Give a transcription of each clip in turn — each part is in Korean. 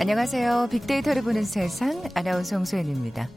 안녕하세요. 빅데이터를 보는 세상 아나운서 홍소연입니다.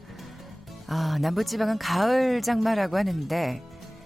아, 남부지방은 가을 장마라고 하는데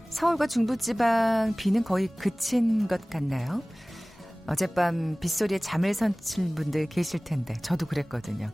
서울과 중부지방 비는 거의 그친 것 같나요? 어젯밤 빗소리에 잠을 설친 분들 계실 텐데 저도 그랬거든요.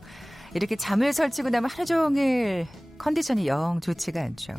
이렇게 잠을 설치고 나면 하루 종일 컨디션이 영 좋지가 않죠.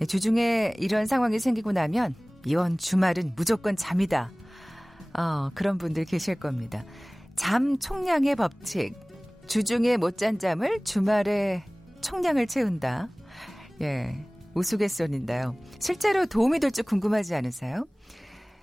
예, 주중에 이런 상황이 생기고 나면 이번 주말은 무조건 잠이다. 어, 그런 분들 계실 겁니다. 잠 총량의 법칙. 주중에 못 잔 잠을 주말에 총량을 채운다. 예. 우스갯소리인데요. 실제로 도움이 될줄 궁금하지 않으세요?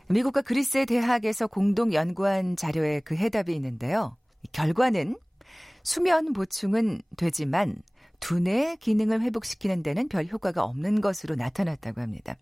미국과 그리스의 대학에서 공동 연구한 자료에 그 해답이 있는데요. 결과는 수면 보충은 되지만 두뇌 기능을 회복시키는 데는 별 효과가 없는 것으로 나타났다고 합니다.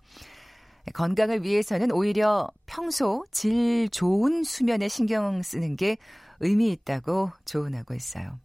건강을 위해서는 오히려 평소 질 좋은 수면에 신경 쓰는 게 의미 있다고 조언하고 있어요.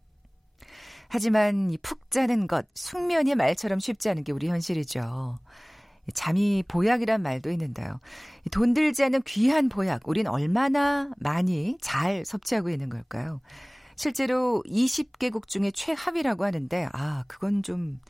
하지만 푹 자는 것, 숙면이 말처럼 쉽지 않은 게 우리 현실이죠. 잠이 보약이란 말도 있는데요. 돈 들지 않은 귀한 보약, 우린 얼마나 많이 잘 섭취하고 있는 걸까요? 실제로 20개국 중에 최하위라고 하는데, 아, 그건 좀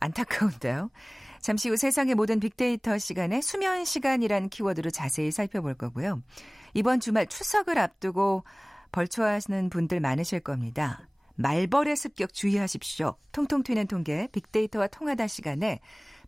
안타까운데요. 잠시 후 세상의 모든 빅데이터 시간에 수면 시간이란 키워드로 자세히 살펴볼 거고요. 이번 주말 추석을 앞두고 벌초하시는 분들 많으실 겁니다. 말벌의 습격 주의하십시오. 통통 튀는 통계 빅데이터와 통하다 시간에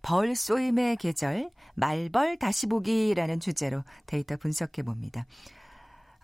벌 쏘임의 계절 말벌 다시 보기라는 주제로 데이터 분석해 봅니다.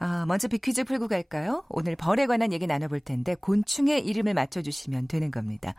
아, 먼저 빅퀴즈 풀고 갈까요? 오늘 벌에 관한 얘기 나눠볼 텐데 곤충의 이름을 맞춰주시면 되는 겁니다.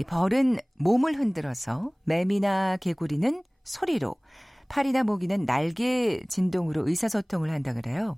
이 벌은 몸을 흔들어서 매미나 개구리는 소리로 팔이나 모기는 날개 진동으로 의사소통을 한다 그래요.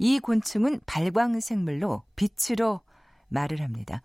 이 곤충은 발광생물로 빛으로 말을 합니다.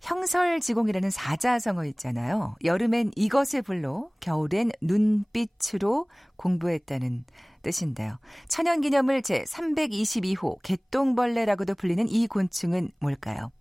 형설지공이라는 사자성어 있잖아요. 여름엔 이것의 불로, 겨울엔 눈빛으로 공부했다는 뜻인데요. 천연기념물 제322호 개똥벌레라고도 불리는 이 곤충은 뭘까요?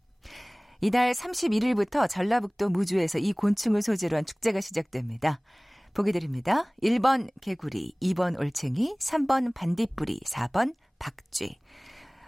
이달 31일부터 전라북도 무주에서 이 곤충을 소재로 한 축제가 시작됩니다. 보기 드립니다. 1번 개구리, 2번 올챙이, 3번 반딧불이, 4번 박쥐.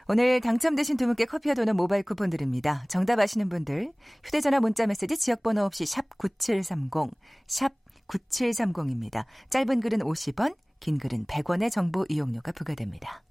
오늘 당첨되신 두 분께 커피와 도넛 모바일 쿠폰 드립니다. 정답 아시는 분들 휴대전화 문자 메시지 지역번호 없이 샵 9730, 샵 9730입니다. 짧은 글은 50원, 긴 글은 100원의 정보 이용료가 부과됩니다.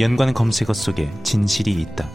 연관 검색어 속에 진실이 있다.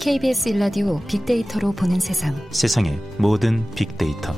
KBS 일라디오 빅데이터로 보는 세상. 세상의 모든 빅데이터.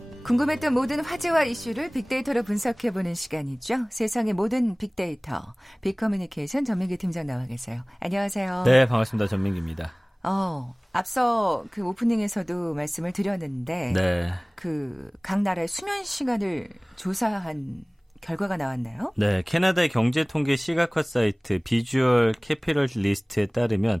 궁금했던 모든 화제와 이슈를 빅데이터로 분석해보는 시간이죠. 세상의 모든 빅데이터. 빅커뮤니케이션 전민기 팀장 나와 계세요. 안녕하세요. 네, 반갑습니다. 전민기입니다. 어, 앞서 그 오프닝에서도 말씀을 드렸는데, 네. 그각 나라의 수면 시간을 조사한 결과가 나왔나요? 네, 캐나다의 경제 통계 시각화 사이트 Visual Capitalist에 따르면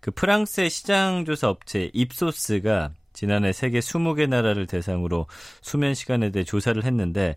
그 프랑스의 시장 조사 업체 Ipsos가 지난해 세계 20개 나라를 대상으로 수면 시간에 대해 조사를 했는데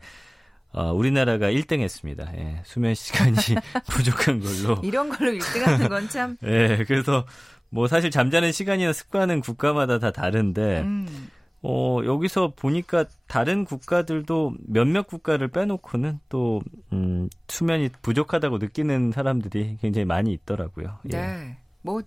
어, 우리나라가 1등 했습니다. 예, 수면 시간이 부족한 걸로. 이런 걸로 1등 하는 건 참. 예, 그래서 뭐 사실 잠자는 시간이나 습관은 국가마다 다 다른데 음. 어, 여기서 보니까 다른 국가들도 몇몇 국가를 빼놓고는 또, 음, 수면이 부족하다고 느끼는 사람들이 굉장히 많이 있더라고요. 예. 네. 뭐,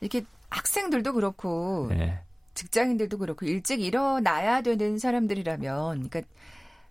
이렇게 학생들도 그렇고, 네. 직장인들도 그렇고, 일찍 일어나야 되는 사람들이라면, 그러니까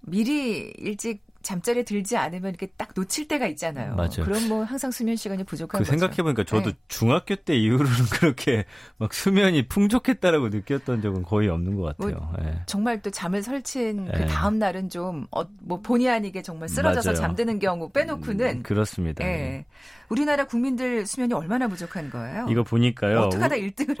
미리 일찍 잠자리에 들지 않으면 이렇게 딱 놓칠 때가 있잖아요. 맞아요. 그럼 뭐 항상 수면 시간이 부족한 그 거죠. 생각해보니까 저도 네. 중학교 때 이후로는 그렇게 막 수면이 풍족했다라고 느꼈던 적은 거의 없는 것 같아요. 뭐 네. 정말 또 잠을 설친 그 네. 다음 날은 좀 어, 뭐 본의 아니게 정말 쓰러져서 맞아요. 잠드는 경우 빼놓고는 음, 그렇습니다. 예. 우리나라 국민들 수면이 얼마나 부족한 거예요? 이거 보니까요. 어떻게 하다 1등을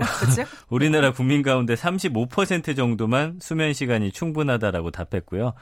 한 거죠? 우리나라 국민 가운데 35% 정도만 수면 시간이 충분하다라고 답했고요.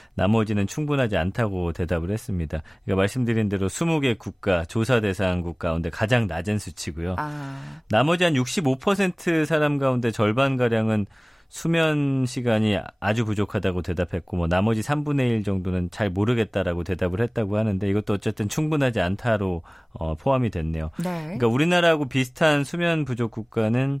나머지는 충분하지 않다 고 대답을 했습니다. 그러니까 말씀드린 대로 20개 국가 조사 대상국 가운데 가장 낮은 수치고요. 아. 나머지 한 65% 사람 가운데 절반 가량은 수면 시간이 아주 부족하다고 대답했고 뭐 나머지 3분의 1 정도는 잘 모르겠다라고 대답을 했다고 하는데 이것도 어쨌든 충분하지 않다로 어, 포함이 됐네요. 네. 그러니까 우리나라하고 비슷한 수면 부족 국가는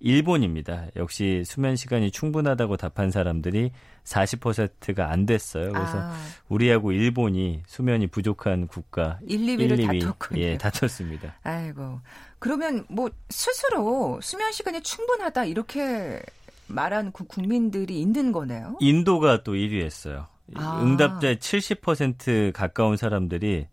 일본입니다. 역시 수면 시간이 충분하다고 답한 사람들이 40%가 안 됐어요. 그래서 아, 우리하고 일본이 수면이 부족한 국가 1, 2위를 1, 2위 다퉜군요. 예, 다퉜습니다. 아이고. 그러면 뭐 스스로 수면 시간이 충분하다 이렇게 말한 그 국민들이 있는 거네요. 인도가 또 1위 했어요. 아. 응답자의 70% 가까운 사람들이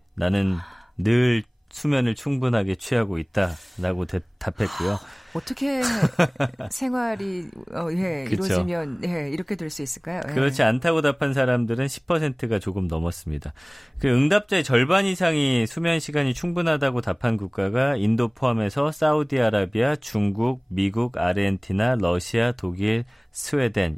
나는 늘 수면을 충분하게 취하고 있다라고 대, 답했고요. 어떻게 생활이 어, 예. 이루어지면 예, 이렇게 될 수 있을까요? 예. 그렇지 않다고 답한 사람들은 10%가 조금 넘었습니다. 그 응답자의 절반 이상이 수면 시간이 충분하다고 답한 국가가 인도 포함해서 사우디아라비아, 중국, 미국, 아르헨티나, 러시아, 독일, 스웨덴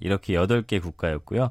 이렇게 8개 국가였고요.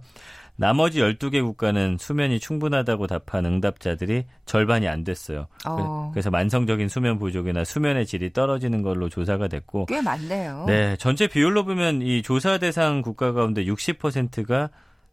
나머지 12개 국가는 수면이 충분하다고 답한 응답자들이 절반이 안 됐어요. 어. 그래서 만성적인 수면 부족이나 수면의 질이 떨어지는 걸로 조사가 됐고 꽤 많네요. 네, 전체 비율로 보면 이 조사 대상 국가 가운데 60%가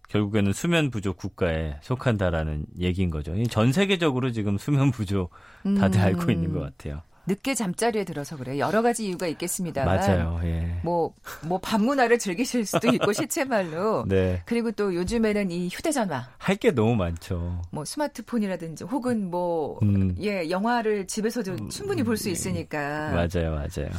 결국에는 수면 부족 국가에 속한다라는 얘기인 거죠. 이전 세계적으로 지금 수면 부족 다들 음. 알고 있는 것 같아요. 늦게 잠자리에 들어서 그래. 여러 가지 이유가 있겠습니다만. 맞아요. 예. 뭐, 뭐, 밤문화를 즐기실 수도 있고, 시체말로. 네. 그리고 또 요즘에는 이 휴대전화, 할 게 너무 많죠. 뭐 스마트폰이라든지 혹은 뭐, 음. 예, 영화를 집에서도 충분히 볼 수 있으니까. 맞아요, 맞아요.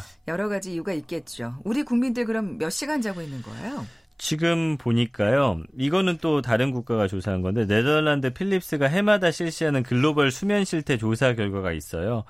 여러 가지 이유가 있겠죠. 우리 국민들 그럼 몇 시간 자고 있는 거예요? 지금 보니까요. 이거는 또 다른 국가가 조사한 건데 네덜란드 필립스가 해마다 실시하는 글로벌 수면 실태 조사 결과가 있어요.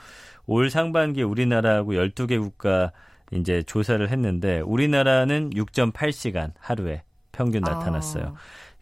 올 상반기 우리나라하고 12개 국가 이제 조사를 했는데 우리나라는 6.8시간 하루에 평균 나타났어요. 아,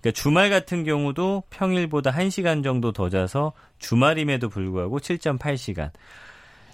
그러니까 주말 같은 경우도 평일보다 1시간 정도 더 자서 주말임에도 불구하고 7.8시간.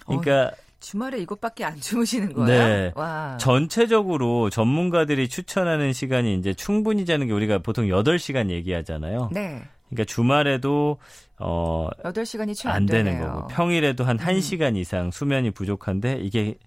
그러니까 주말에 이것밖에 안 주무시는 거예요? 네. 와. 전체적으로 전문가들이 추천하는 시간이 이제 충분히 자는 게 우리가 보통 8시간 얘기하잖아요. 네. 그러니까 주말에도 어, 8시간이 채안안 되는 되네요. 음. 거고 평일에도 한 1시간 이상 수면이 부족한데 이게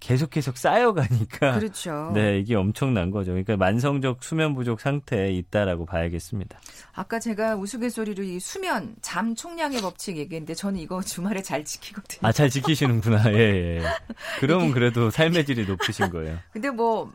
계속 계속 쌓여가니까 그렇죠. 네, 이게 엄청난 거죠. 그러니까 만성적 수면 부족 상태에 있다라고 봐야겠습니다. 아까 제가 우스갯소리로 이 수면, 잠 총량의 법칙 얘기했는데 저는 이거 주말에 잘 지키거든요. 아, 잘 지키시는구나. 예, 예. 그러면 그래도 삶의 질이 높으신 거예요. 근데 뭐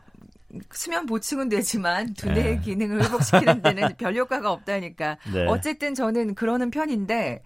수면 보충은 되지만 두뇌의 네. 기능을 회복시키는 데는 별 효과가 없다니까. 네. 어쨌든 저는 그러는 편인데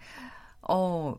어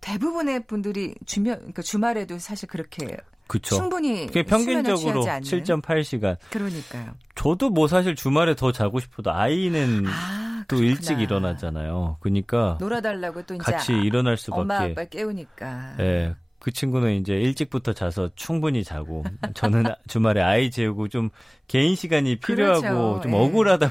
대부분의 분들이 주면 그러니까 주말에도 사실 그렇게 그쵸. 충분히 그게 평균적으로 취하지 않는 7.8시간. 그러니까요. 저도 뭐 사실 주말에 더 자고 싶어도 아이는 아, 또 그렇구나. 일찍 일어나잖아요. 그러니까 놀아달라고 또 이제 같이 일어날 엄마 수밖에. 아빠 깨우니까. 예. 그 친구는 이제 일찍부터 자서 충분히 자고 저는 주말에 아이 재우고 좀 개인 시간이 필요하고 그렇죠. 좀 예. 억울하다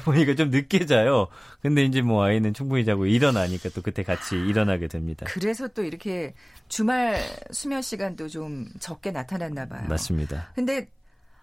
보니까 좀 늦게 자요. 근데 이제 뭐 아이는 충분히 자고 일어나니까 또 그때 같이 일어나게 됩니다. 그래서 또 이렇게 주말 수면 시간도 좀 적게 나타났나 봐요. 맞습니다. 근데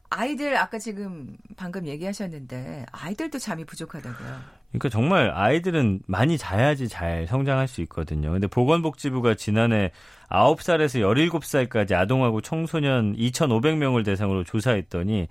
아이들 아까 지금 방금 얘기하셨는데 아이들도 잠이 부족하다고요. 그러니까 정말 아이들은 많이 자야지 잘 성장할 수 있거든요. 근데 보건복지부가 지난해 9살에서 17살까지 아동하고 청소년 2,500명을 대상으로 조사했더니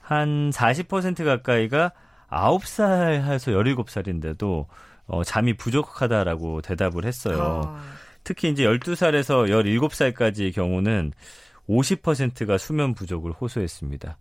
한 40% 가까이가 9살에서 17살인데도 어, 잠이 부족하다라고 대답을 했어요. 어, 특히 이제 12살에서 17살까지의 경우는 50%가 수면 부족을 호소했습니다.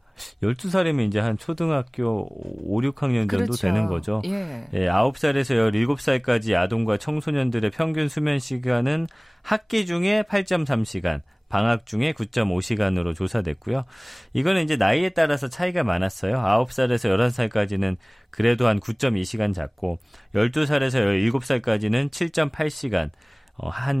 12살이면 이제 한 초등학교 5, 6학년 정도 그렇죠. 되는 거죠. 예. 예, 9살에서 17살까지 아동과 청소년들의 평균 수면 시간은 학기 중에 8.3시간, 방학 중에 9.5시간으로 조사됐고요. 이거는 이제 나이에 따라서 차이가 많았어요. 9살에서 11살까지는 그래도 한 9.2시간 잤고 12살에서 17살까지는 7.8시간, 어, 한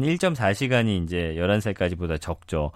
1.4시간이 이제 11살까지보다 적죠.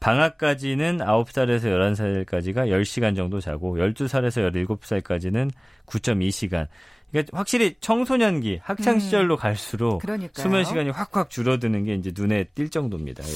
방학까지는 9살에서 11살까지가 10시간 정도 자고 12살에서 17살까지는 9.2시간. 그러니까 확실히 청소년기, 학창 음. 시절로 갈수록 그러니까요. 수면 시간이 확확 줄어드는 게 이제 눈에 띌 정도입니다. 예.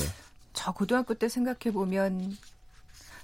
저 고등학교 때 생각해 보면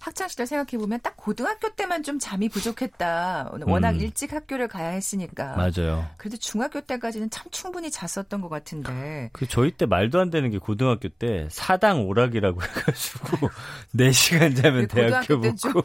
학창 시절 생각해 보면 딱 고등학교 때만 좀 잠이 부족했다. 워낙 음. 일찍 학교를 가야 했으니까. 맞아요. 그래도 중학교 때까지는 참 충분히 잤었던 것 같은데. 그 저희 때 말도 안 되는 게 고등학교 때 사당 오락이라고 해가지고 4 시간 자면 그 대학교 붙고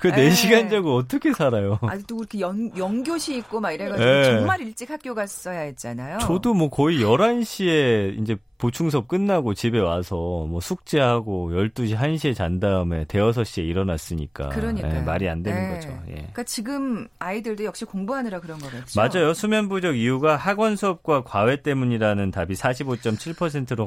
그 에. 4시간 자고 어떻게 살아요? 아직도 그렇게 연, 연교시 있고 막 이래가지고 예. 정말 일찍 학교 갔어야 했잖아요. 저도 뭐 거의 11시에 이제 보충 수업 끝나고 집에 와서 뭐 숙제하고 12시, 1시에 잔 다음에 대여섯 시에 일어났으니까. 예, 말이 안 되는 예. 거죠. 예. 그러니까 지금 아이들도 역시 공부하느라 그런 거겠죠. 맞아요. 수면 부족 이유가 학원 수업과 과외 때문이라는 답이 45.7%로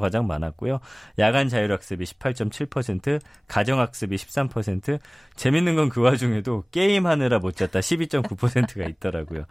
가장 많았고요. 야간 자율학습이 18.7%, 가정학습이 13%. 재밌는 건 그 와중에도 게임하느라 못 잤다 12.9%가 있더라고요.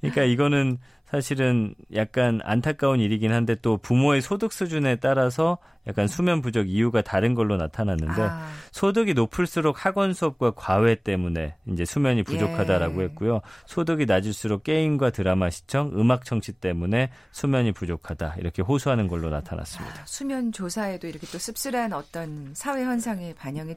그러니까 이거는 사실은 약간 안타까운 일이긴 한데 또 부모의 소득 수준에 따라서 약간 수면 부족 이유가 다른 걸로 나타났는데 아, 소득이 높을수록 학원 수업과 과외 때문에 이제 수면이 부족하다라고 예. 했고요. 소득이 낮을수록 게임과 드라마 시청, 음악 청취 때문에 수면이 부족하다 이렇게 호소하는 걸로 나타났습니다. 아, 수면 조사에도 이렇게 또 씁쓸한 어떤 사회 현상이 반영이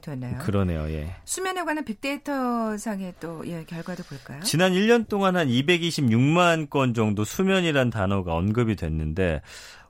되나요? 그러네요. 예. 수면에 관한 빅데이터 상의 또 예, 결과도 볼까요? 지난 1년 동안 한 226만 건 정도 수면이란 단어가 언급이 됐는데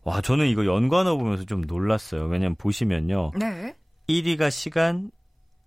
와 저는 이거 연관어 보면서 좀 놀랐어요. 왜냐면 보시면요. 네. 1위가 시간,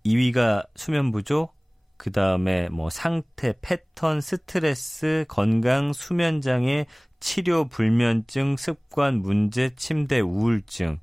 2위가 수면 부족, 그 다음에 뭐 상태, 패턴, 스트레스, 건강, 수면 장애, 치료, 불면증, 습관, 문제, 침대, 우울증.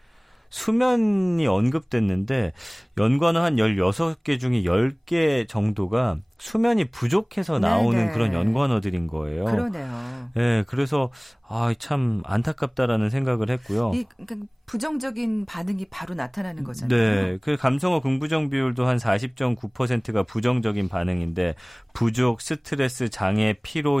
수면이 언급됐는데 연관어 한 16개 중에 10개 정도가 수면이 부족해서 나오는 네네. 그런 연관어들인 거예요. 그러네요. 예, 그래서 아, 참 안타깝다라는 생각을 했고요. 이 그러니까 부정적인 반응이 바로 나타나는 거잖아요. 네, 그 감성어 긍부정 비율도 한 40.9%가 부정적인 반응인데 부족, 스트레스, 장애, 피로,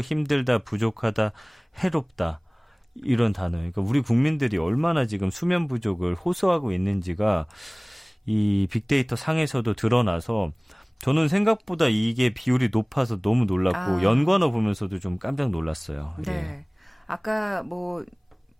힘들다, 부족하다, 해롭다 이런 단어. 그러니까 우리 국민들이 얼마나 지금 수면 부족을 호소하고 있는지가 이 빅데이터 상에서도 드러나서 저는 생각보다 이게 비율이 높아서 너무 놀랐고 아. 연관어 보면서도 좀 깜짝 놀랐어요. 네. 예. 아까 뭐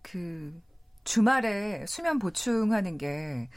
그 주말에 수면 보충하는 게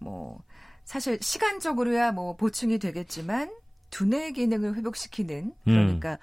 뭐 사실 시간적으로야 뭐 보충이 되겠지만 두뇌 기능을 회복시키는 그러니까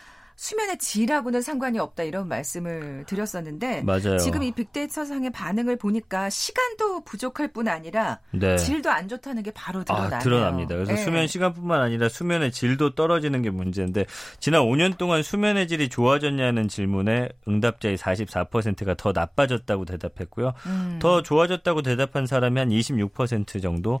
수면의 질하고는 상관이 없다 이런 말씀을 드렸었는데 맞아요. 지금 이 빅데이터 상의 반응을 보니까 시간도 부족할 뿐 아니라 네. 질도 안 좋다는 게 바로 드러나요. 아, 드러납니다. 그래서 예. 수면 시간뿐만 아니라 수면의 질도 떨어지는 게 문제인데 지난 5년 동안 수면의 질이 좋아졌냐는 질문에 응답자의 44%가 더 나빠졌다고 대답했고요. 음. 더 좋아졌다고 대답한 사람이 한 26% 정도,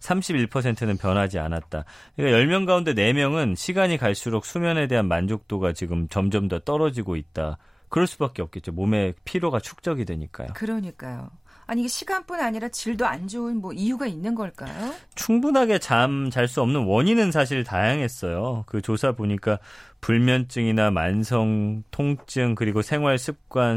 31%는 변하지 않았다. 그러니까 10명 가운데 4명은 시간이 갈수록 수면에 대한 만족도가 지금 점점 더 떨어지고 있다. 그럴 수밖에 없겠죠. 몸에 피로가 축적이 되니까요. 그러니까요. 아니 이게 시간뿐 아니라 질도 안 좋은 뭐 이유가 있는 걸까요? 충분하게 잠 잘 수 없는 원인은 사실 다양했어요. 그 조사 보니까 불면증이나 만성 통증 그리고 생활 습관,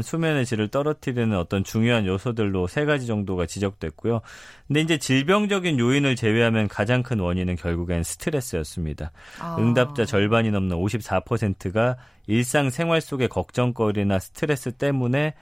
수면의 질을 떨어뜨리는 어떤 중요한 요소들로 세 가지 정도가 지적됐고요. 근데 이제 질병적인 요인을 제외하면 가장 큰 원인은 결국엔 스트레스였습니다. 아. 응답자 절반이 넘는 54%가 일상 생활 속의 걱정거리나 스트레스 때문에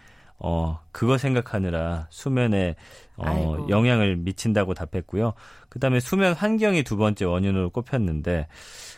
어 그거 생각하느라 수면에 어 아이고. 영향을 미친다고 답했고요. 그 다음에 수면 환경이 두 번째 원인으로 꼽혔는데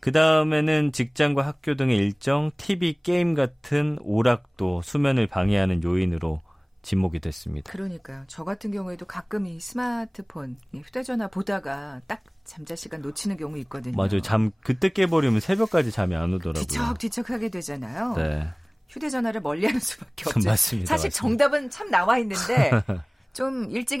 그 다음에는 직장과 학교 등의 일정, TV, 게임 같은 오락도 수면을 방해하는 요인으로 지목이 됐습니다. 그러니까요. 저 같은 경우에도 가끔 이 스마트폰, 이 휴대전화 보다가 딱 잠잘 시간 놓치는 경우 있거든요. 맞아요. 잠 그때 깨버리면 새벽까지 잠이 안 오더라고요. 뒤척뒤척하게 되잖아요. 네. 휴대전화를 멀리하는 수밖에 없죠. 맞습니다. 사실 맞습니다. 정답은 참 나와 있는데 좀 일찍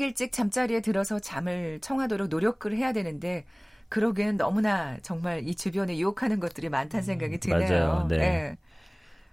일찍 잠자리에 들어서 잠을 청하도록 노력을 해야 되는데 그러기엔 너무나 정말 이 주변에 유혹하는 것들이 많다는 생각이 드네요. 음, 맞아요. 네. 예.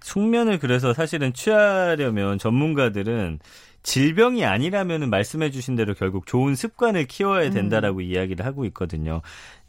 숙면을 그래서 사실은 취하려면 전문가들은 질병이 아니라면은 말씀해 주신 대로 결국 좋은 습관을 키워야 된다라고 이야기를 하고 있거든요.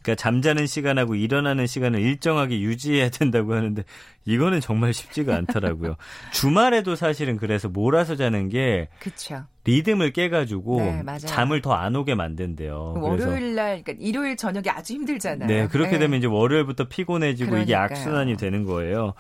그러니까 잠자는 시간하고 일어나는 시간을 일정하게 유지해야 된다고 하는데 이거는 정말 쉽지가 않더라고요. 주말에도 사실은 그래서 몰아서 자는 게 그렇죠. 리듬을 깨가지고 네. 잠을 더 안 오게 만든대요. 그래서 월요일 날, 그러니까 일요일 저녁이 아주 힘들잖아요. 네, 그렇게 네. 되면 이제 월요일부터 피곤해지고 이게 그러니까요. 악순환이 되는 거예요.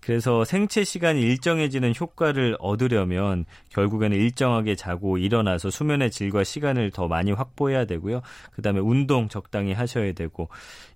그래서 생체 시간이 일정해지는 효과를 얻으려면 결국에는 일정하게 자고 일어나서 수면의 질과 시간을 더 많이 확보해야 되고요. 그다음에 운동 적당히 하셔야 되고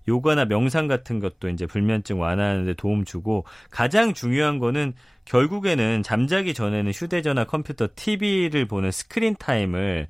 요가나 명상 같은 것도 이제 불면증 완화하는 데 도움 주고 가장 중요한 거는 결국에는 잠자기 전에는 휴대전화, 컴퓨터, TV를 보는 screen time을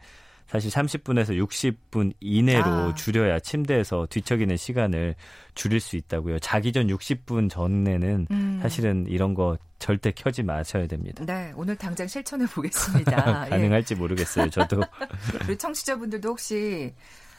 사실 30분에서 60분 이내로 아. 줄여야 침대에서 뒤척이는 시간을 줄일 수 있다고요. 자기 전 60분 전에는 음. 사실은 이런 거 절대 켜지 마셔야 됩니다. 네, 오늘 당장 실천해 보겠습니다. 예. 가능할지 모르겠어요. 저도 우리 청취자분들도 혹시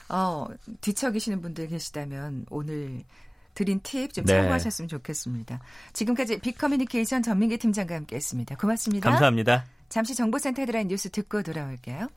어, 뒤척이시는 분들 계시다면 오늘 드린 팁좀 네. 참고하셨으면 좋겠습니다. 지금까지 빅커뮤니케이션 전민기 팀장과 함께했습니다. 고맙습니다. 감사합니다. 잠시 정보센터 헤드라인 뉴스 듣고 돌아올게요.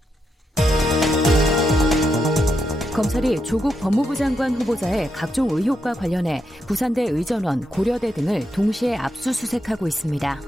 검찰이 조국 법무부 장관 후보자의 각종 의혹과 관련해 부산대 의전원, 고려대 등을 동시에 압수수색하고 있습니다.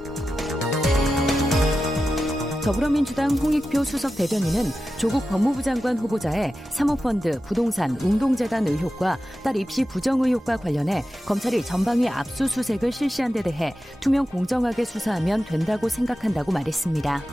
더불어민주당 홍익표 수석 대변인은 조국 법무부 장관 후보자의 사모펀드, 부동산, 웅동재단 의혹과 딸 입시 부정 의혹과 관련해 검찰이 전방위 압수수색을 실시한 데 대해 투명 공정하게 수사하면 된다고 생각한다고 말했습니다.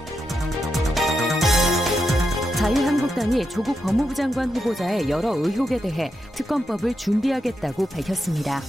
자유한국당이 조국 법무부 장관 후보자의 여러 의혹에 대해 특검법을 준비하겠다고 밝혔습니다.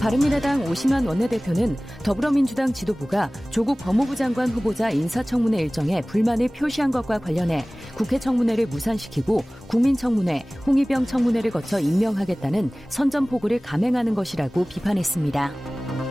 바른미래당 오신환 원내대표는 더불어민주당 지도부가 조국 법무부 장관 후보자 인사청문회 일정에 불만을 표시한 것과 관련해 국회 청문회를 무산시키고 국민청문회, 홍위병 청문회를 거쳐 임명하겠다는 선전포고를 감행하는 것이라고 비판했습니다.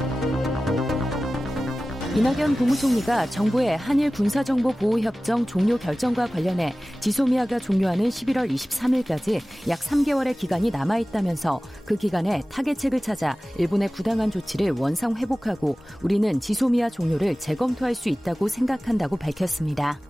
이낙연 국무총리가 정부의 한일 군사정보 보호협정 종료 결정과 관련해 지소미아가 종료하는 11월 23일까지 약 3개월의 기간이 남아있다면서 그 기간에 타개책을 찾아 일본의 부당한 조치를 원상 회복하고 우리는 지소미아 종료를 재검토할 수 있다고 생각한다고 밝혔습니다.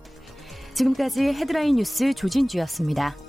지금까지 헤드라인 뉴스 조진주였습니다.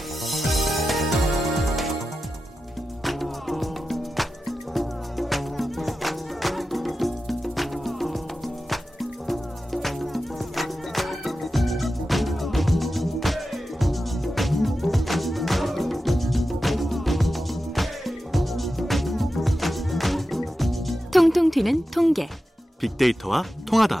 빅데이터와 통하다.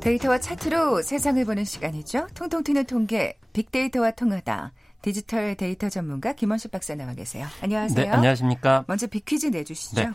데이터와 차트로 세상을 보는 시간이죠. 통통 튀는 통계, 빅데이터와 통하다. 디지털 데이터 전문가 김원식 박사 나와 계세요. 안녕하세요. 네, 안녕하십니까. 먼저 빅퀴즈 내주시죠. 네.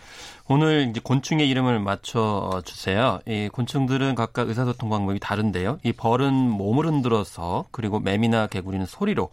오늘 이제 곤충의 이름을 맞춰 주세요. 이 곤충들은 각각 의사소통 방법이 다른데요. 이 벌은 몸을 흔들어서 그리고 매미나 개구리는 소리로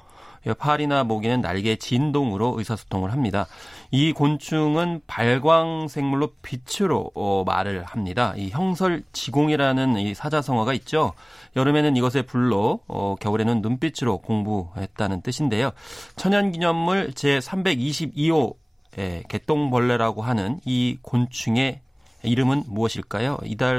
팔이나 모기는 날개의 진동으로 의사소통을 합니다. 이 곤충은 발광 생물로 빛으로 어, 말을 합니다. 이 형설지공이라는 이 사자성어가 있죠. 여름에는 이것의 불로, 어, 겨울에는 눈빛으로 공부했다는 뜻인데요. 천연기념물 제 322호 예, 개똥벌레라고 하는 이 곤충의 이름은 무엇일까요? 이달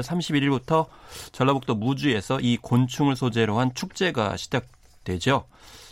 31일부터 전라북도 무주에서 이 곤충을 소재로 한 축제가 시작되죠.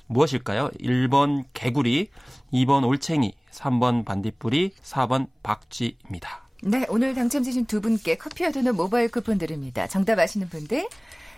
무엇일까요? 1번 개구리, 2번 올챙이, 3번 반딧불이, 4번 박쥐입니다. 네, 오늘 당첨되신 두 분께 커피와 도넛 모바일 쿠폰 드립니다. 정답 아시는 분들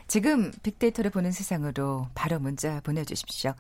지금 빅데이터를 보는 세상으로 바로 문자 보내주십시오.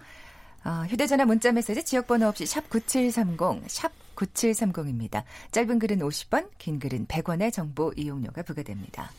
어, 휴대전화 문자 메시지 지역번호 없이 샵 9730, 샵 9730입니다. 짧은 글은 50원, 긴 글은 100원의 정보 이용료가 부과됩니다.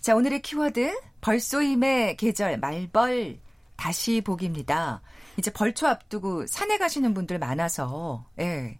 자, 오늘의 키워드 벌쏘임의 계절 말벌 다시 보기입니다. 이제 벌초 앞두고 산에 가시는 분들 많아서 예.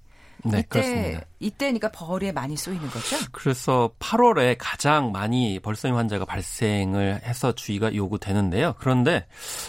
네, 이때 그렇습니다. 이때니까 벌에 많이 쏘이는 거죠? 그래서 8월에 가장 많이 벌써임 환자가 발생을 해서 주의가 요구되는데요. 그런데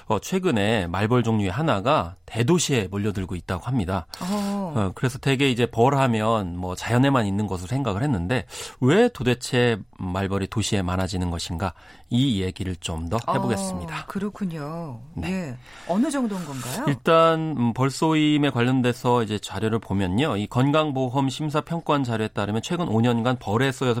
어, 최근에 말벌 종류의 하나가 대도시에 몰려들고 있다고 합니다. 어. 어, 그래서 대개 이제 벌하면 뭐 자연에만 있는 것으로 생각을 했는데 왜 도대체 말벌이 도시에 많아지는 것인가 이 얘기를 좀 더 해보겠습니다. 어, 그렇군요. 네. 예. 어느 정도인 건가요? 일단 음, 벌쏘임에 관련돼서 이제 자료를 보면요, 이 건 건강보험 심사평가원 자료에 따르면 최근 5년간 벌에 쏘여서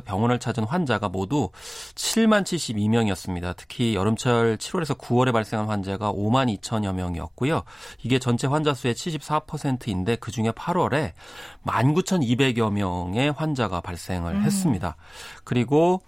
병원을 찾은 환자가 모두 7만 72명이었습니다. 특히 여름철 7월에서 9월에 발생한 환자가 5만 2천여 명이었고요. 이게 전체 환자 수의 74%인데 그중에 8월에 19,200여 명의 환자가 발생을 음. 했습니다. 그리고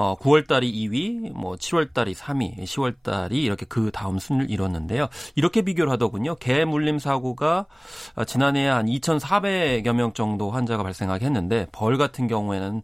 어 9월 달이 2위, 뭐 7월 달이 3위, 10월 달이 이렇게 그 다음 순위를 이뤘는데요. 이렇게 비교를 하더군요. 개 물림 사고가 어, 지난해에 한 2,400여 명 정도 환자가 발생하게 했는데 벌 같은 경우에는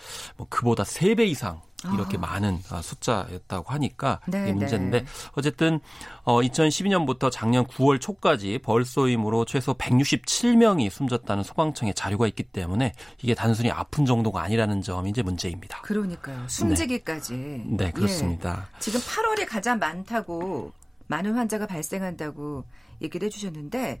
뭐 그보다 3배 이상 이렇게 아. 많은 아, 숫자였다고 하니까 네, 이게 문제인데 네. 어쨌든 어 2012년부터 작년 9월 초까지 벌쏘임으로 최소 167명이 숨졌다는 소방청의 자료가 있기 때문에 이게 단순히 아픈 정도가 아니라는 점이 이제 문제입니다. 그러니까요. 숨지기까지. 네, 예. 그렇습니다. 지금 8월에 가장 많다고 많은 환자가 발생한다고 얘기를 해주셨는데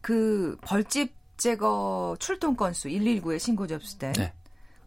그 벌집 제거 출동 건수 119에 신고 접수된 네.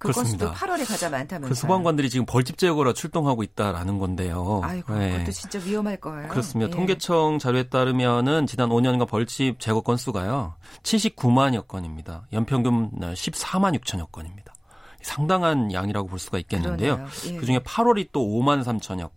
그 건수도 그렇습니다. 8월에 가장 많다면서요. 그 소방관들이 지금 벌집 제거로 출동하고 있다라는 건데요. 아이고 네. 그것도 진짜 위험할 거예요. 그렇습니다. 예. 통계청 자료에 따르면은 지난 5년간 벌집 제거 건수가요. 79만여 건입니다. 연평균 14만 6천여 건입니다. 상당한 양이라고 볼 수가 있겠는데요. 예. 그중에 8월이 또 5만 3천여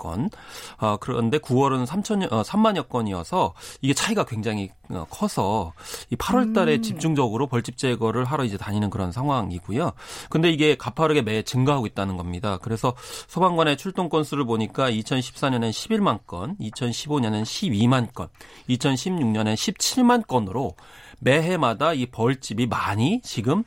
건. 아, 그런데 9월은 3천 어, 3만여 건이어서 이게 차이가 굉장히 어, 커서 이 8월 달에 음. 집중적으로 벌집 제거를 하러 이제 다니는 그런 상황이고요. 근데 이게 가파르게 매 증가하고 있다는 겁니다. 그래서 소방관의 출동 건수를 보니까 2014년엔 11만 건, 2015년엔 12만 건, 2016년엔 17만 건으로 매해마다 이 벌집이 많이 지금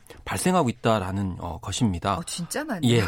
발생하고 있다라는 어, 것입니다. 어, 진짜 많네요. 예.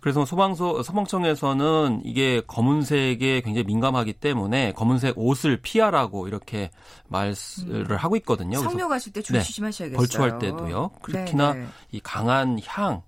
그래서 소방서 소방청에서는 이게 검은색에 굉장히 민감하기 때문에 검은색 옷을 피하라고 이렇게 말을 하고 있거든요. 성묘 가실 때 네. 조심하셔야겠어요. 벌초할 때도요. 특히나 네, 네. 이 강한 향,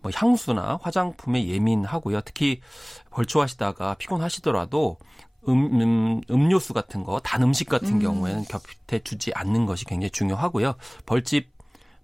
뭐 향수나 화장품에 예민하고요. 특히 벌초하시다가 피곤하시더라도 음, 음, 음료수 같은 거, 단 음식 같은 음. 경우에는 곁에 두지 않는 것이 굉장히 중요하고요. 벌집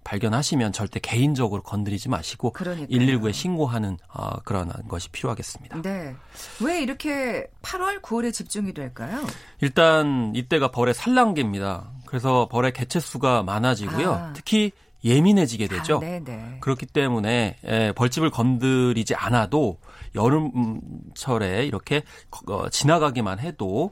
발견하시면 절대 개인적으로 건드리지 마시고 그러니까요. 119에 신고하는 어, 그런 것이 필요하겠습니다. 네. 왜 이렇게 8월, 9월에 집중이 될까요? 일단 이때가 벌의 산란기입니다. 그래서 벌의 개체 수가 많아지고요. 아. 특히 예민해지게 되죠. 아, 네네. 그렇기 때문에 에, 벌집을 건드리지 않아도 여름철에 이렇게 어, 지나가기만 해도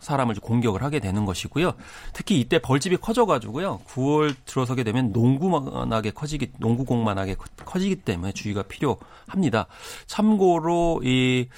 사람을 공격을 하게 되는 것이고요. 특히 이때 벌집이 커져가지고요. 9월 들어서게 되면 농구만하게 커지기, 농구공만하게 커- 커지기 때문에 주의가 필요합니다. 참고로 이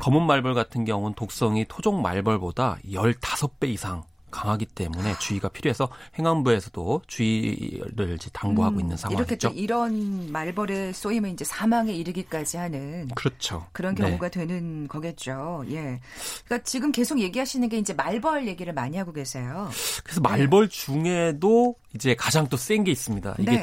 검은 말벌 같은 경우는 독성이 토종 말벌보다 15배 이상 강하기 때문에 주의가 필요해서 행안부에서도 주의를 이제 당부하고 있는 음, 이렇게 상황이죠. 또 이런 말벌에 쏘이면 이제 사망에 이르기까지 하는 그렇죠. 그런 네. 경우가 되는 거겠죠. 예. 그러니까 지금 계속 얘기하시는 게 이제 말벌 얘기를 많이 하고 계세요. 그래서 말벌 중에도 이제 가장 또 센 게 있습니다. 이게 네.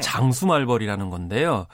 장수 말벌이라는 건데요.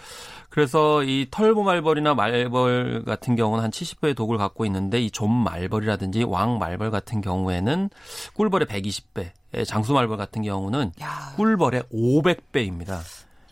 그래서 이 털보 말벌이나 말벌 같은 경우는 한 70배의 독을 갖고 있는데 이 좀 말벌이라든지 왕 말벌 같은 경우에는 꿀벌의 120배, 장수 말벌 같은 경우는 야, 꿀벌의 500배입니다.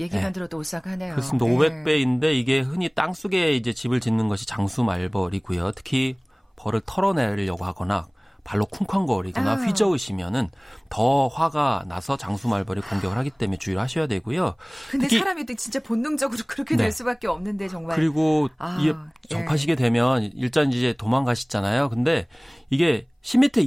얘기만 네. 들어도 오싹하네요. 그렇습니다. 네. 500배인데 이게 흔히 땅 속에 이제 집을 짓는 것이 장수 말벌이고요. 특히 벌을 털어내려고 하거나 발로 쿵쾅거리거나 아. 휘저으시면은 더 화가 나서 장수 말벌이 공격을 하기 때문에 주의를 하셔야 되고요. 근데 특히- 사람이 또 진짜 본능적으로 그렇게 네. 될 수밖에 없는데 정말. 그리고 아, 이게 예. 접하시게 되면 일단 이제 도망가시잖아요. 근데 이게 10m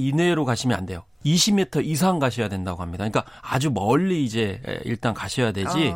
이내로 가시면 안 돼요. 20m 이상 가셔야 된다고 합니다. 그러니까 아주 멀리 이제 일단 가셔야 되지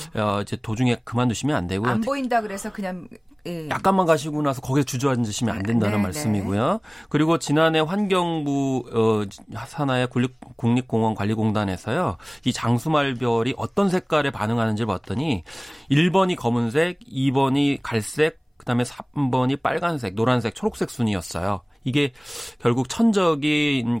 어, 어, 이제 도중에 그만두시면 안 되고요. 안 보인다 그래서 그냥 예. 약간만 가시고 나서 거기에 주저앉으시면 안 된다는 네, 말씀이고요. 그리고 지난해 환경부 어, 산하의 국립, 국립공원 관리공단에서요. 이 장수말별이 어떤 색깔에 반응하는지를 봤더니 1번이 검은색, 2번이 갈색, 그다음에 3번이 빨간색, 노란색, 초록색 순이었어요. 이게 결국 천적인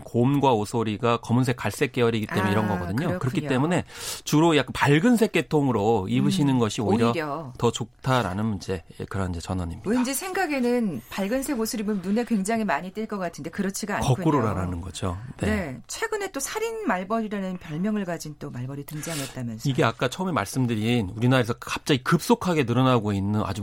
곰과 오소리가 검은색, 갈색 계열이기 때문에 아, 이런 거거든요. 그렇군요. 그렇기 때문에 주로 약간 밝은색 계통으로 입으시는 것이 오히려, 음, 오히려. 더 좋다라는 이제 그런 이제 전언입니다. 왠지 생각에는 밝은색 옷을 입으면 눈에 굉장히 많이 띌 것 같은데 그렇지가 않군요. 거꾸로라는 거죠. 네. 네. 최근에 또 살인 말벌이라는 별명을 가진 또 말벌이 등장했다면서요. 이게 아까 처음에 말씀드린 우리나라에서 갑자기 급속하게 늘어나고 있는 아주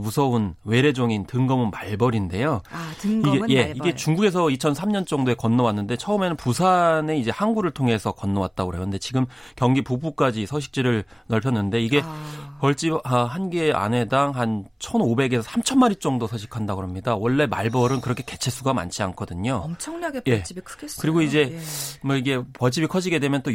무서운 외래종인 등검은 말벌인데요. 아, 이게 등검은 예, 말벌. 이게 중국에서 2003년 정도에 건너왔는데 처음에는 부산에 이제 항구를 통해서 건너왔다고 그래요. 근데 지금 경기 북부까지 서식지를 넓혔는데 이게 아. 벌집 아, 한개 안에당 한 1,500에서 3,000마리 정도 서식한다고 합니다. 원래 말벌은 그렇게 개체수가 많지 않거든요. 엄청나게 예. 벌집이 크겠어요. 그리고 이제 예. 뭐 이게 벌집이 커지게 되면 또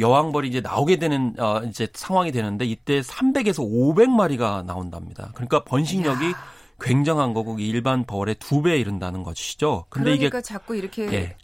여왕벌이 이제 나오게 되는 어 이제 상황이 되는데 이때 300에서 500마리가 나온답니다. 그러니까 번식력이 이야. 굉장한 거고 일반 벌의 두 배에 이른다는 것이죠. 근데 그러니까 이게 자꾸 이렇게 예,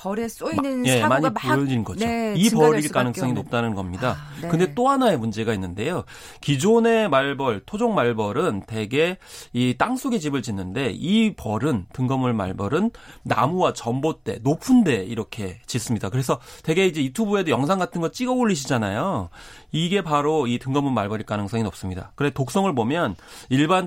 벌에 쏘이는 예, 사고가 많이 막 보여진 거죠. 네, 이 벌일 가능성이 없는. 높다는 겁니다. 아, 네. 근데 또 하나의 문제가 있는데요. 기존의 말벌, 토종 말벌은 대개 이 땅속에 집을 짓는데 이 벌은 등거물 말벌은 나무와 전봇대, 높은 데 이렇게 짓습니다. 그래서 대개 이제 유튜브에도 영상 같은 거 찍어 올리시잖아요. 이게 바로 이 등거문 말벌일 가능성이 높습니다. 그래 독성을 보면 일반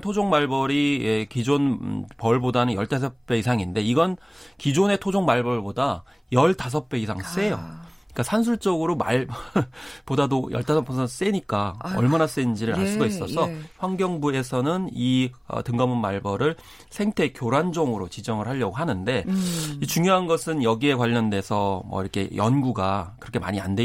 토종 말벌이 예, 기존 음, 벌보다는 15배 이상인데 이건 기존의 토종 말벌보다 15배 이상 세요. 아, 그러니까 산술적으로 말보다도 15% 세니까 아유, 얼마나 센지를 알 예, 수가 있어서 예. 환경부에서는 이 어, 등가문 말벌을 생태 교란종으로 지정을 하려고 하는데 음. 이 중요한 것은 여기에 관련돼서 뭐 이렇게 연구가 그렇게 많이 안 돼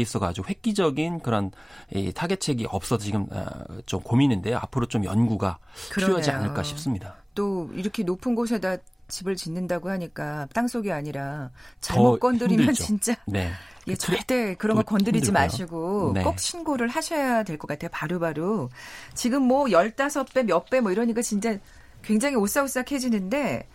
있어가지고 획기적인 그런 이 타겟책이 없어서 지금 어, 좀 고민인데 앞으로 좀 연구가 필요하지 그러네요. 않을까 싶습니다. 또 이렇게 높은 곳에다 집을 짓는다고 하니까 땅속이 아니라 잘못 더 건드리면 힘들죠. 진짜 네. 예, 절대 그런 거또 건드리지 힘들고요. 마시고 네. 꼭 신고를 하셔야 될 것 같아요. 바로 바로. 지금 뭐 15배, 몇 배 뭐 이러니까 진짜 굉장히 오싹오싹해지는데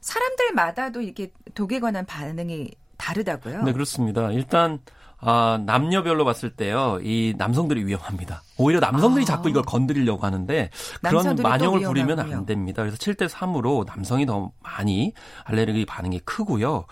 사람들마다도 이렇게 독에 관한 반응이 다르다고요. 네, 그렇습니다. 일단 아, 남녀별로 봤을 때요, 이 남성들이 위험합니다. 오히려 남성들이 아. 자꾸 이걸 건드리려고 하는데 그런 만영을 부리면. 안 됩니다. 그래서 7대 3으로 남성이 더 많이 알레르기 반응이 크고요.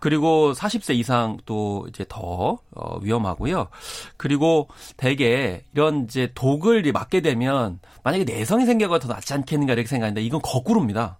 그리고 40세 이상 또 이제 더 어, 위험하고요. 그리고 대개 이런 이제 독을 맞게 되면 만약에 내성이 생겨가 더 낫지 않겠는가 이렇게 생각하는데 이건 거꾸로입니다.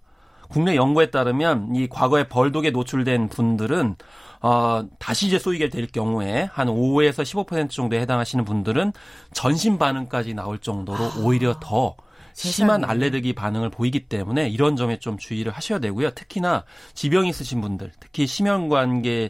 국내 연구에 따르면 이 과거에 벌독에 노출된 분들은 어, 다시 이제 쏘이게 될 경우에 한 5에서 15% 정도에 해당하시는 분들은 전신 반응까지 나올 정도로 오히려 더 심한 세상에. 알레르기 반응을 보이기 때문에 이런 점에 좀 주의를 하셔야 되고요. 특히나 지병 있으신 분들, 특히 심혈관계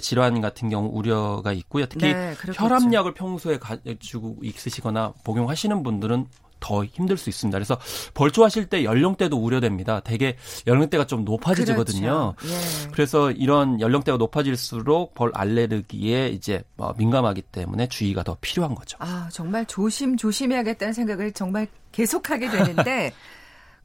질환 같은 경우 우려가 있고요. 특히 네. 혈압약을 평소에 가지고 있으시거나 복용하시는 분들은 더 힘들 수 있습니다. 그래서 벌초하실 때 연령대도 우려됩니다. 대개 연령대가 좀 높아지거든요. 그렇죠. 예. 그래서 이런 연령대가 높아질수록 벌 알레르기에 이제 어, 민감하기 때문에 주의가 더 필요한 거죠. 아, 정말 조심 조심해야겠다는 생각을 정말 계속하게 되는데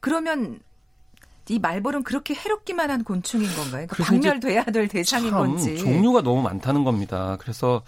그러면 이 말벌은 그렇게 해롭기만 한 곤충인 건가요? 그러니까 박멸돼야 될 대상인 참 건지. 종류가 너무 많다는 겁니다. 그래서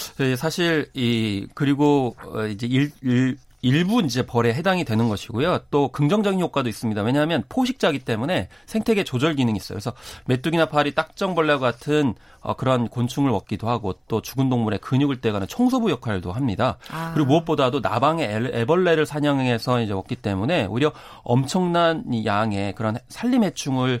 예, 사실 이 그리고 어, 이제 일, 일 일부 이제 벌에 해당이 되는 것이고요. 또 긍정적인 효과도 있습니다. 왜냐하면 포식자기 때문에 생태계 조절 기능이 있어요. 그래서 메뚜기나 파리, 딱정벌레와 같은 어, 그런 곤충을 먹기도 하고 또 죽은 동물의 근육을 떼가는 청소부 역할도 합니다. 아. 그리고 무엇보다도 나방의 애- 애벌레를 사냥해서 이제 먹기 때문에 오히려 엄청난 이 양의 그런 산림해충을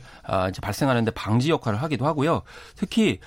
아, 이제 발생하는데 방지 역할을 하기도 하고요. 특히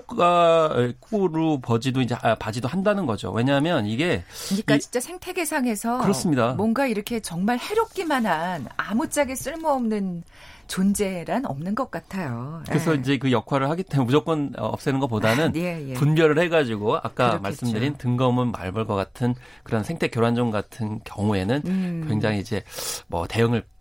꽃가 꽃으로 버지도 이제 아, 바지도 한다는 거죠. 왜냐하면 이게 그러니까 이- 진짜 생태계상에서 그렇습니다. 뭔가 이렇게 정말 해롭기만한 아무짝에 쓸모없는 존재란 없는 것 같아요. 그래서 예. 이제 그 역할을 하기 때문에 무조건 어, 없애는 것보다는 예, 예. 분별을 해가지고 아까 그렇겠죠. 말씀드린 등검은 말벌과 같은 그런 생태 교란종 같은 경우에는 음. 굉장히 이제 뭐 대응을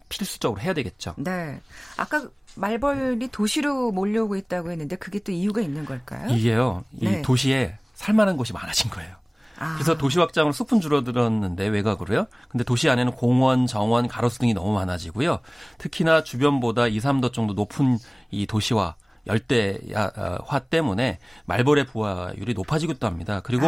필수적으로 해야 되겠죠. 네. 아까 말벌이 도시로 몰려오고 있다고 했는데 그게 또 이유가 있는 걸까요? 이게요, 이 네. 도시에 살만한 곳이 많아진 거예요. 아, 그래서 도시 확장으로 숲은 줄어들었는데 외곽으로요. 근데 도시 안에는 공원, 정원, 가로수 등이 너무 많아지고요. 특히나 주변보다 2, 3도 정도 높은 이 도시와 열대화 때문에 말벌의 부화율이 높아지고 또 합니다. 그리고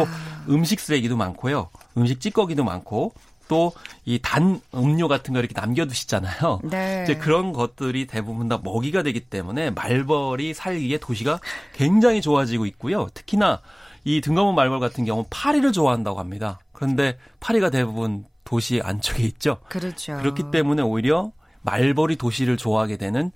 아. 음식 쓰레기도 많고요. 음식 찌꺼기도 많고 또 이 단 음료 같은 거 이렇게 남겨두시잖아요. 네. 이제 그런 것들이 대부분 다 먹이가 되기 때문에 말벌이 살기에 도시가 굉장히 좋아지고 있고요. 특히나 이 등가문 말벌 같은 경우 파리를 좋아한다고 합니다. 그런데 파리가 대부분 도시 안쪽에 있죠. 그렇죠. 그렇기 때문에 오히려 말벌이 도시를 좋아하게 되는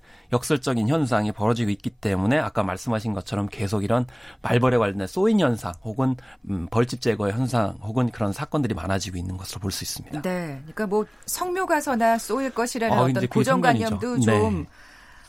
역설적인 현상이 벌어지고 있기 때문에 아까 말씀하신 것처럼 계속 이런 말벌에 관련된 쏘인 현상 혹은 음, 벌집 제거 현상 혹은 그런 사건들이 많아지고 있는 것으로 볼 수 있습니다. 네. 그러니까 뭐 성묘 가서나 쏘일 것이라는 아, 어떤 고정관념도. 좀 네.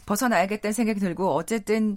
벗어나야겠다는 생각이 들고 어쨌든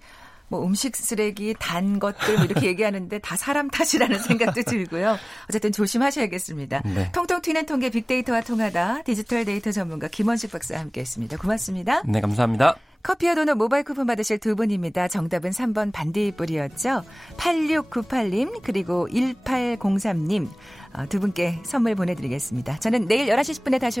뭐 음식 쓰레기, 단 것들 뭐 이렇게 얘기하는데 다 사람 탓이라는 생각도 들고요. 어쨌든 조심하셔야겠습니다. 네. 통통 튀는 통계 빅데이터와 통하다 디지털 데이터 전문가 김원식 박사와 함께했습니다. 고맙습니다. 네, 감사합니다. 커피와 도넛 모바일 쿠폰 받으실 두 분입니다. 정답은 3번 반디뿌리였죠. 8698님 그리고 1803님 어, 두 분께 선물 보내드리겠습니다. 저는 내일 11시 10분에 다시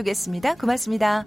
오겠습니다. 고맙습니다.